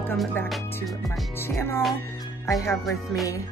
welcome back to my channel. I have with me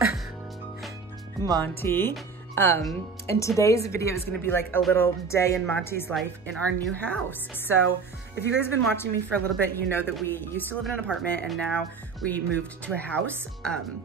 Monte. Um, and today's video is gonna be like a little day in Monte's life in our new house. So if you guys have been watching me for a little bit, you know that we used to live in an apartment and now we moved to a house. Um,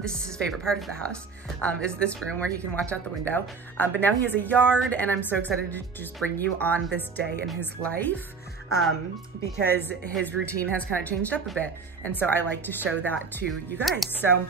this is his favorite part of the house, um, is this room where he can watch out the window. Um, but now he has a yard and I'm so excited to just bring you on this day in his life um, because his routine has kind of changed up a bit. And so I like to show that to you guys. So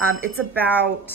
um, it's about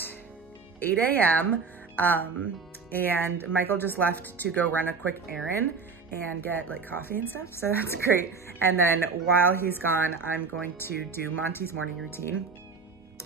8 a.m. Um, and Michael just left to go run a quick errand and get like coffee and stuff. So that's great. And then while he's gone, I'm going to do Monte's morning routine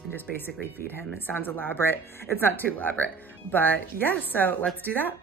and just basically feed him. It sounds elaborate. It's not too elaborate, but yeah, so let's do that.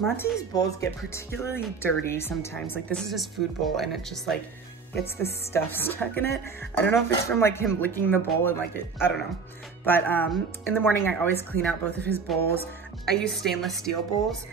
Monte's bowls get particularly dirty sometimes. Like this is his food bowl and it just like gets the stuff stuck in it. I don't know if it's from like him licking the bowl and like it, I don't know. But um, in the morning, I always clean out both of his bowls. I use stainless steel bowls.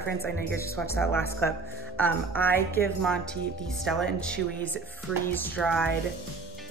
Reference, I know you guys just watched that last clip. Um, I give Monte the Stella and Chewy's freeze-dried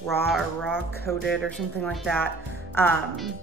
raw or raw coated or something like that. Um,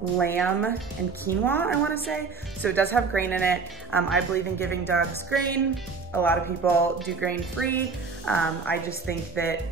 lamb and quinoa, I wanna say. So it does have grain in it. Um, I believe in giving dogs grain. A lot of people do grain free. Um, I just think that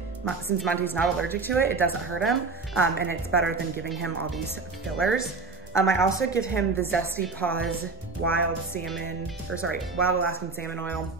since Monte's not allergic to it, it doesn't hurt him. Um, and it's better than giving him all these fillers. Um, I also give him the Zesty Paws wild salmon, or sorry, wild Alaskan salmon oil,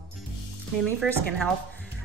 mainly for skin health.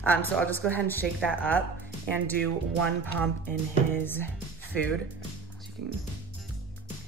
Um, so I'll just go ahead and shake that up and do one pump in his food. So you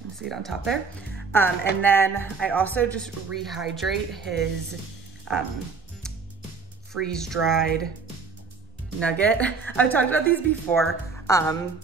can see it on top there. Um, and then I also just rehydrate his um, freeze-dried nugget. I've talked about these before. Um,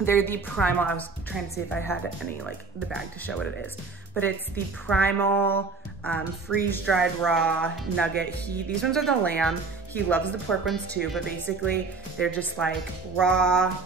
they're the Primal, I was trying to see if I had any, like the bag to show what it is, but it's the Primal um, freeze-dried raw nugget. He, these ones are the lamb. He loves the pork ones too, but basically they're just like raw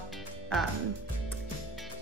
um,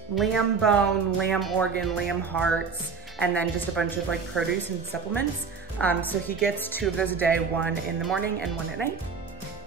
lamb bone, lamb organ, lamb hearts, and then just a bunch of like produce and supplements. Um, so he gets two of those a day, one in the morning and one at night.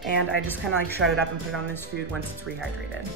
And I just kind of like shred it up and put it on his food once it's rehydrated.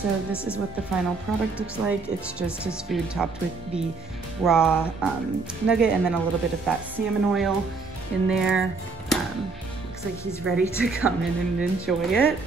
So this is what the final product looks like. It's just his food topped with the raw um, nugget and then a little bit of that salmon oil in there. Um, looks like he's ready to come in and enjoy it.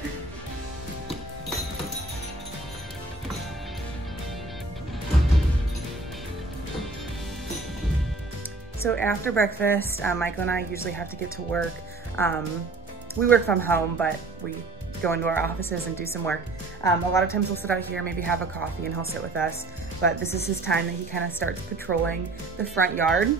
So after breakfast, uh, Michael and I usually have to get to work. Um, we work from home, but we go into our offices and do some work. Um, a lot of times we'll sit out here, maybe have a coffee and he'll sit with us. But this is his time that he kind of starts patrolling the front yard.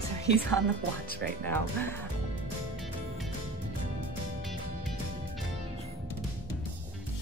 So he's on the watch right now.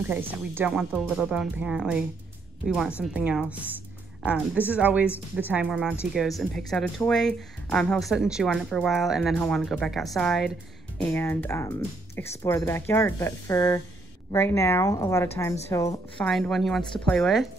Okay, so we don't want the little bone apparently. We want something else. Um, this is always the time where Monte goes and picks out a toy. Um, he'll sit and chew on it for a while and then he'll want to go back outside and um, explore the backyard. But for right now, a lot of times he'll find one he wants to play with.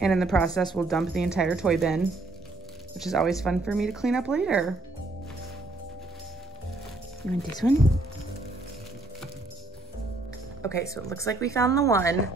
And in the process, we'll dump the entire toy bin, which is always fun for me to clean up later. You want this one? Okay, so it looks like we found the one.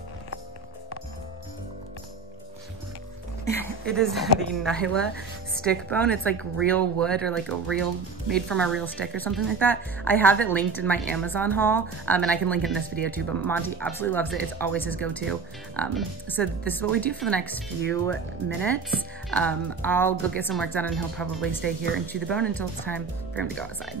it is the Nyla stick bone. It's like real wood or like a real, made from a real stick or something like that. I have it linked in my Amazon haul um, and I can link it in this video too, but Monte absolutely loves it. It's always his go-to. Um, so this is what we do for the next few minutes. Um, I'll go get some work done and he'll probably stay here and chew the bone until it's time for him to go outside.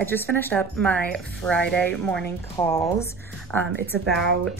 I just finished up my Friday morning calls. Um, it's about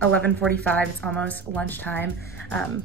11.45, it's almost lunchtime. Um,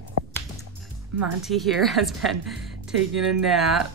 Monte here has been taking a nap.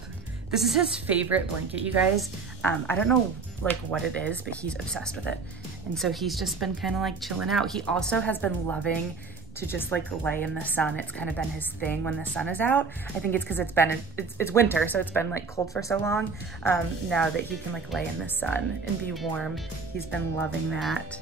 This is his favorite blanket, you guys. Um, I don't know like what it is, but he's obsessed with it. And so he's just been kind of like chilling out. He also has been loving to just like lay in the sun. It's kind of been his thing when the sun is out. I think it's because it's been, it's, it's winter, so it's been like cold for so long. Um, now that he can like lay in the sun and be warm, he's been loving that.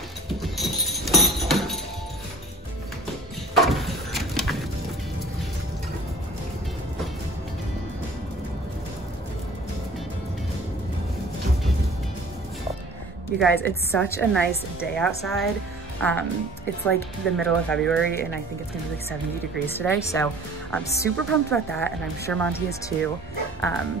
You guys, it's such a nice day outside. Um, it's like the middle of February and I think it's gonna be like 70 degrees today. So I'm super pumped about that and I'm sure Monte is too. Um,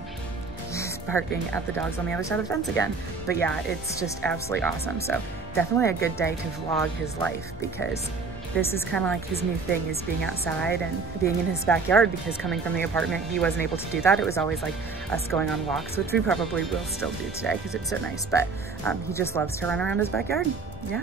barking at the dogs on the other side of the fence again. But yeah, it's just absolutely awesome. So definitely a good day to vlog his life because this is kind of like his new thing is being outside and being in his backyard because coming from the apartment, he wasn't able to do that. It was always like us going on walks, which we probably will still do today because it's so nice, but um, he just loves to run around his backyard. Yeah.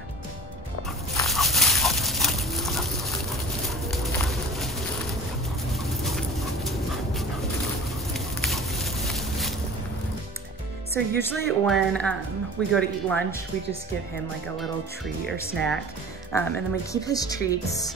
So usually when um, we go to eat lunch, we just give him like a little treat or snack. Um, and then we keep his treats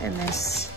in this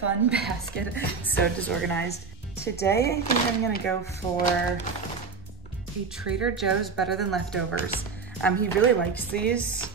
fun basket. so disorganized. Today, I think I'm gonna go for a Trader Joe's Better Than Leftovers. Um, he really likes these.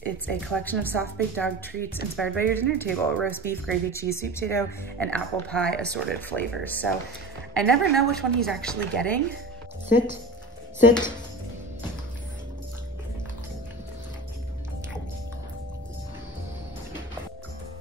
It's a collection of soft baked dog treats inspired by your dinner table, roast beef, gravy, cheese, sweet potato, and apple pie assorted flavors. So I never know which one he's actually getting. Sit, sit,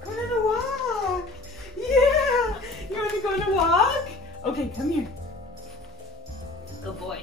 Go on a walk. Yeah, you want to go on a walk? Okay, come here. Good boy.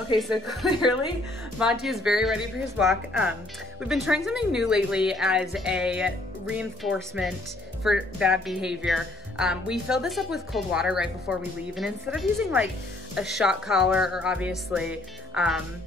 Okay, so clearly Monte is very ready for his walk. Um, we've been trying something new lately as a reinforcement for that behavior. Um, we fill this up with cold water right before we leave, and instead of using like a shock collar or obviously um,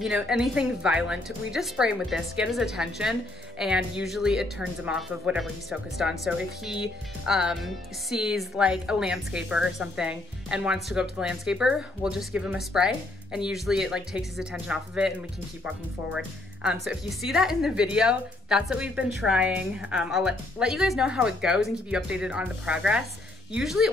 you know, anything violent, we just spray him with this, get his attention, and usually it turns him off of whatever he's focused on. So if he um, sees like a landscaper or something and wants to go up to the landscaper, we'll just give him a spray, and usually it like takes his attention off of it and we can keep walking forward. Um, so if you see that in the video, that's what we've been trying. Um, I'll let, let you guys know how it goes and keep you updated on the progress. Usually it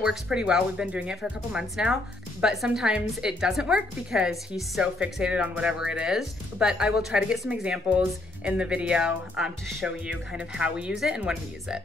works pretty well. We've been doing it for a couple months now, but sometimes it doesn't work because he's so fixated on whatever it is. But I will try to get some examples in the video um, to show you kind of how we use it and when we use it.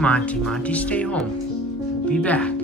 Monte, Monte, stay home. Be back.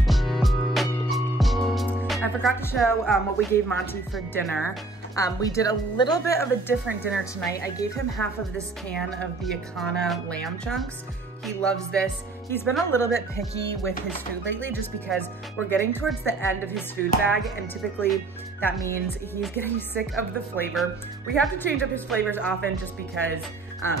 Forgot to show um, what we gave Monte for dinner. Um, we did a little bit of a different dinner tonight. I gave him half of this can of the Acana lamb chunks. He loves this. He's been a little bit picky with his food lately just because we're getting towards the end of his food bag and typically that means he's getting sick of the flavor. We have to change up his flavors often just because um,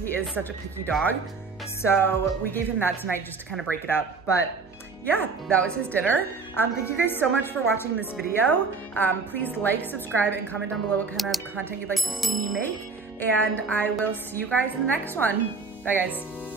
he is such a picky dog. So we gave him that tonight just to kind of break it up. But yeah, that was his dinner. Um, thank you guys so much for watching this video. Um, please like, subscribe, and comment down below what kind of content you'd like to see me make. And I will see you guys in the next one. Bye guys.